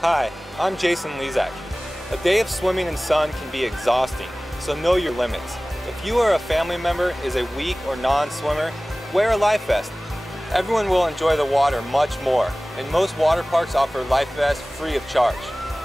Hi, I'm Jason Lezak. A day of swimming in sun can be exhausting, so know your limits. If you or a family member is a weak or non-swimmer, wear a life vest. Everyone will enjoy the water much more, and most water parks offer life vests free of charge.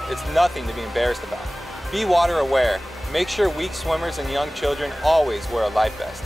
It's nothing to be embarrassed about. Be water aware. Make sure weak swimmers and young children always wear a life vest.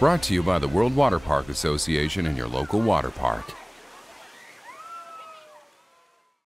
Brought to you by the World Water Park Association and your local water park.